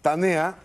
Τα νέα,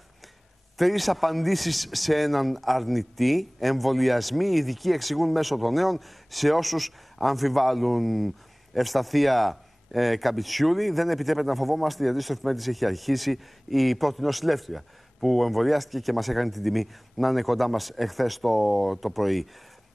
τρεις απαντήσεις σε έναν αρνητή, εμβολιασμοί, ειδικοί εξηγούν μέσω των νέων σε όσους αμφιβάλλουν. Ευσταθία ε, Καμπιτσιούλη, δεν επιτρέπεται να φοβόμαστε γιατί στο εφημερίδα έχει αρχίσει η πρώτη νοσηλεύτρια που εμβολιάστηκε και μας έκανε την τιμή να είναι κοντά μας εχθές το, το πρωί.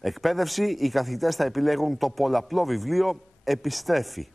Εκπαίδευση, οι καθηγητές θα επιλέγουν το πολλαπλό βιβλίο Επιστρέφει.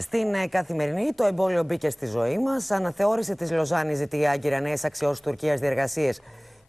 Στην ε, καθημερινή, το εμπόλιο μπήκε στη ζωή μας. Αναθεώρηση της Λοζάνης ζητεί άγκυρα νέες αξιώσεις Τουρκίας διεργασίες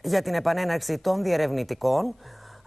για την επανέναρξη των διερευνητικών.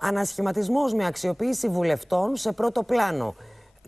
Ανασχηματισμός με αξιοποίηση βουλευτών σε πρώτο πλάνο.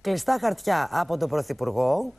Κλειστά χαρτιά από τον Πρωθυπουργό.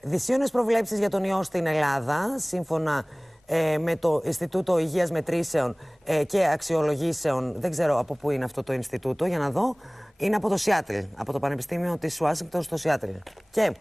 Δυσίωνες προβλέψεις για τον ιό στην Ελλάδα, σύμφωνα ε, με το Ινστιτούτο Υγείας Μετρήσεων ε, και Αξιολογήσεων. Δεν ξέρω από πού είναι αυτό το Ινστιτούτο, για να δω. Είναι από το Σιάτλ, από το Πανεπιστήμιο της Ουάσιγκτον στο Σιάτλ. Και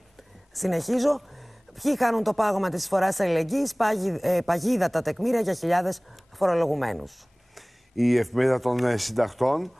συνεχίζω. Ποιοι χάνουν το πάγωμα της φοράς αλληλεγγύης, ε, παγίδα τα τεκμήρια για χιλιάδες φορολογουμένους. Η εφημερίδα των ε, συντακτών,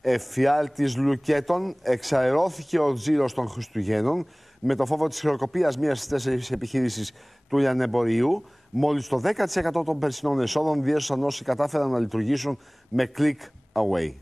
εφιάλτης Λουκέτων, εξαερώθηκε ο τζίρος των Χριστουγέννων με το φόβο της χρεοκοπίας μίας στις τέσσερις επιχείρησεις του λιανεμπορίου. Μόλις το 10% των περσινών εσόδων διέσωσαν όσοι κατάφεραν να λειτουργήσουν με click away.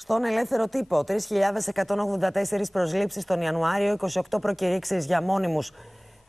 Στον ελεύθερο τύπο, 3.184 προσλήψεις τον Ιανουάριο, 28 προκηρύξεις για μόνιμους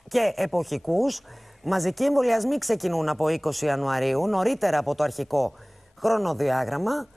και εποχικούς. Μαζικοί εμβολιασμοί ξεκινούν από 20 Ιανουαρίου, νωρίτερα από το αρχικό χρονοδιάγραμμα.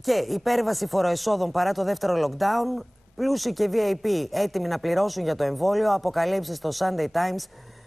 Και υπέρβαση φοροεσόδων παρά το δεύτερο lockdown. Πλούσιοι και VIP έτοιμοι να πληρώσουν για το εμβόλιο, αποκαλύψεις στο Sunday Times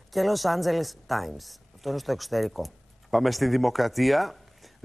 και Los Angeles Times. Αυτό είναι στο εξωτερικό. Πάμε στη Δημοκρατία.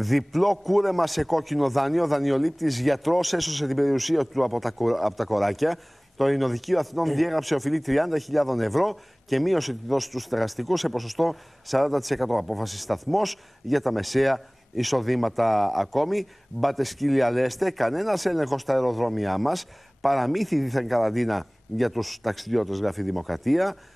Διπλό κούρεμα σε κόκκινο δάνειο. Δανειολήπτης γιατρός έσωσε την περιουσία του από τα, από τα κοράκια. Το Ειρηνοδικείο Αθηνών διέγραψε οφειλή 30.000 ευρώ και μείωσε τη δόση του στεγαστικού σε ποσοστό 40% απόφαση σταθμός για τα μεσαία εισοδήματα ακόμη. Μπατεσκύλια λέστε, κανένας έλεγχος στα αεροδρόμια μας. Παραμύθι δίθεν καραντίνα για τους ταξιδιώτες, γράφει Δημοκρατία.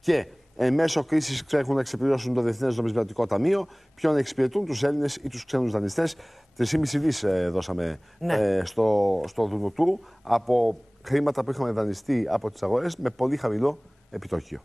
Και εν μέσω κρίσης έχουν να εξυπηρετήσουν το Διεθνές Νομισματικό Ταμείο, ποιον εξυπηρετούν τους Έλληνες ή τους ξένους δανειστές. 3,5 δις ε, δώσαμε ναι. ε, στο, στο Δουνουτού από χρήματα που είχαμε δανειστεί από τις αγορές με πολύ χαμηλό επιτόκιο.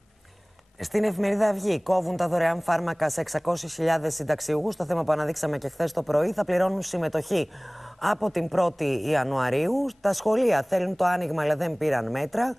Στην εφημερίδα Αυγή κόβουν τα δωρεάν φάρμακα σε 600.000 συνταξιούχους. Το θέμα που αναδείξαμε και χθες το πρωί θα πληρώνουν συμμετοχή από την 1η Ιανουαρίου. Τα σχολεία θέλουν το άνοιγμα, αλλά δεν πήραν μέτρα.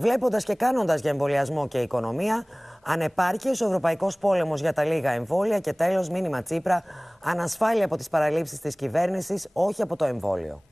Βλέποντας και κάνοντας για εμβολιασμό και οικονομία, ανεπάρκειες, ο Ευρωπαϊκός Πόλεμος για τα λίγα εμβόλια και τέλος μήνυμα Τσίπρα, ανασφάλεια από τις παραλήψεις της κυβέρνησης, όχι από το εμβόλιο.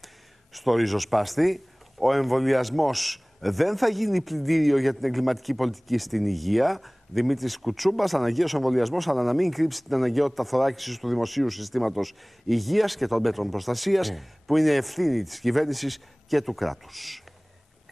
Στο ριζοσπάστη, ο εμβολιασμός δεν θα γίνει πλυντήριο για την εγκληματική πολιτική στην υγεία. Δημήτρης Κουτσούμπας, αναγκαίο εμβολιασμός, αλλά να μην κρύψει την αναγκαιότητα θωράκισης του δημοσίου συστήματος υγείας και των μέτρων προστασίας, mm. που είναι ευθύνη της κυβέρνησης και του κράτους.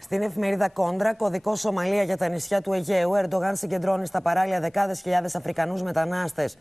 Στην εφημερίδα Κόντρα, κωδικός Σομαλία για τα νησιά του Αιγαίου, Ερντογάν συγκεντρώνει στα παράλια δεκάδες χιλιάδες Αφρικανούς μετανάστες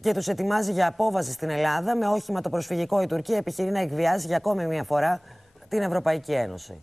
και τους ετοιμάζει για απόβαση στην Ελλάδα. Με όχημα το προσφυγικό, η Τουρκία επιχειρεί να εκβιάσει για ακόμη μια φορά την Ευρωπαϊκή Ένωση.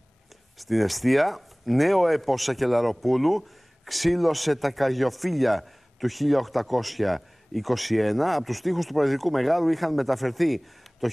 Στην αιστεία, νέο έπος Σακελαροπούλου ξύλωσε τα καριοφύλια του 1821. Από τους τοίχους του Προεδρικού Μεγάλου είχαν μεταφερθεί το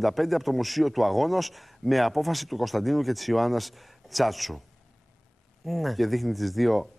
1975 από το Μουσείο του Αγώνος με απόφαση του Κωνσταντίνου και της Ιωάννας Τσάτσου. Ναι. Και δείχνει τις δύο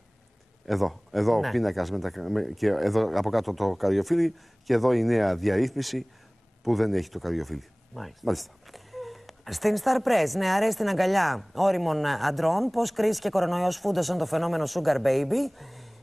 εδώ, εδώ ναι. ο πίνακας με τα, και εδώ από κάτω το καριοφύλι και εδώ η νέα διαρρύθμιση που δεν έχει το καριοφύλι. Μάλιστα. Μάλιστα. Στην Star Press, νεαρές στην αγκαλιά όριμων αντρών, πώς κρίση και κορονοϊός φούντωσαν το φαινόμενο Sugar Baby.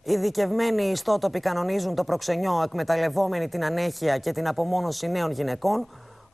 Ειδικευμένοι ιστότοποι κανονίζουν το προξενιό, εκμεταλλευόμενοι την ανέχεια και την απομόνωση νέων γυναικών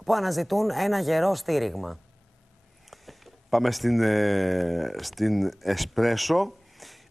που αναζητούν ένα γερό στήριγμα. Πάμε στην, ε, στην Εσπρέσο.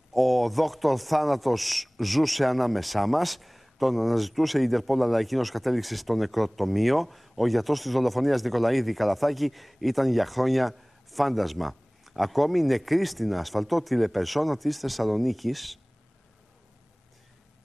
Ο δόκτωρ Θάνατος ζούσε ανάμεσά μας. Τον αναζητούσε η Ιντερπόλ, αλλά εκείνος κατέληξε στο νεκροτομείο. Ο γιατρός της δολοφονίας Νικολαίδη Καλαθάκη ήταν για χρόνια φάντασμα. Ακόμη νεκρή στην ασφαλτό τηλεπερσόνα της Θεσσαλονίκης.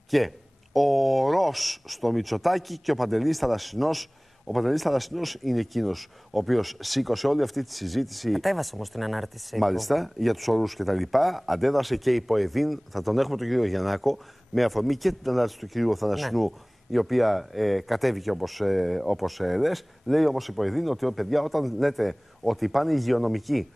Και ο Ρος στο Μητσοτάκι και ο Παντελής Θαλασσινός ο Παντελής Θαλασσινός είναι εκείνος ο οποίος σήκωσε όλη αυτή τη συζήτηση. Κατέβασε όμως την ανάρτηση. Μάλιστα, για τους όρους κτλ. Αντέδρασε και η Ποεδίν, θα τον έχουμε τον κύριο Γιαννάκο, με αφορμή και την ανάρτηση του κυρίου Θαλασσινού, ναι. η οποία ε, κατέβηκε όπως ε, όπως, ε, λες. Λέει όμως η Ποεδίν ότι, παιδιά, όταν λέτε ότι πάνε υγειονομικοί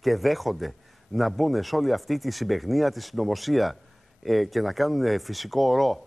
και δέχονται να μπουν σε όλη αυτή τη συμπεγνία, τη συνωμοσία ε, και να κάνουν φυσικό ορό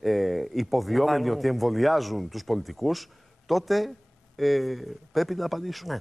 ε, υποδιόμενοι βάλουν- ότι εμβολιάζουν τους πολιτικούς, τότε ε, πρέπει να απαντήσουν. Ναι,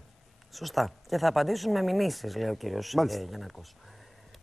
σωστά. Και θα απαντήσουν με μηνύσεις, λέει ο κύριος ε, Μάλιστα. Γιαννακός.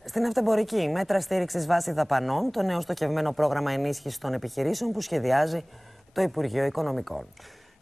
Στην αυτεμπορική, μέτρα στήριξης βάση δαπανών, το νέο στοχευμένο πρόγραμμα ενίσχυσης των επιχειρήσεων που σχεδιάζει το Υπουργείο Οικονομικών.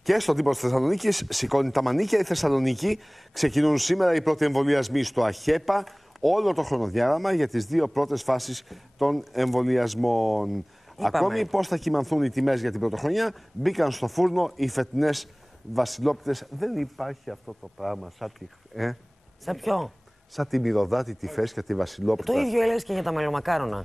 Και στον τύπο της Θεσσαλονίκης σηκώνει τα μανίκια. Η Θεσσαλονίκη ξεκινούν σήμερα οι πρώτοι εμβολιασμοί στο ΑΧΕΠΑ. Όλο το χρονοδιάγραμμα για τις δύο πρώτες φάσεις των εμβολιασμών. Είπαμε. Ακόμη πώς θα κοιμανθούν οι τιμές για την πρωτοχρονιά, μπήκαν στο φούρνο οι φετινές βασιλόπιτες. Δεν υπάρχει αυτό το πράγμα σαν τη, ε, Σε ποιο; σαν τη μυρωδάτη, τη φέσια, τη βασιλόπιτα. Το ίδιο έλεγες και για τα μελομακάρονα.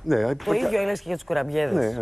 Ναι, το είπα- ίδιο έλεγες και για τους κουραμπιέδες. Ναι,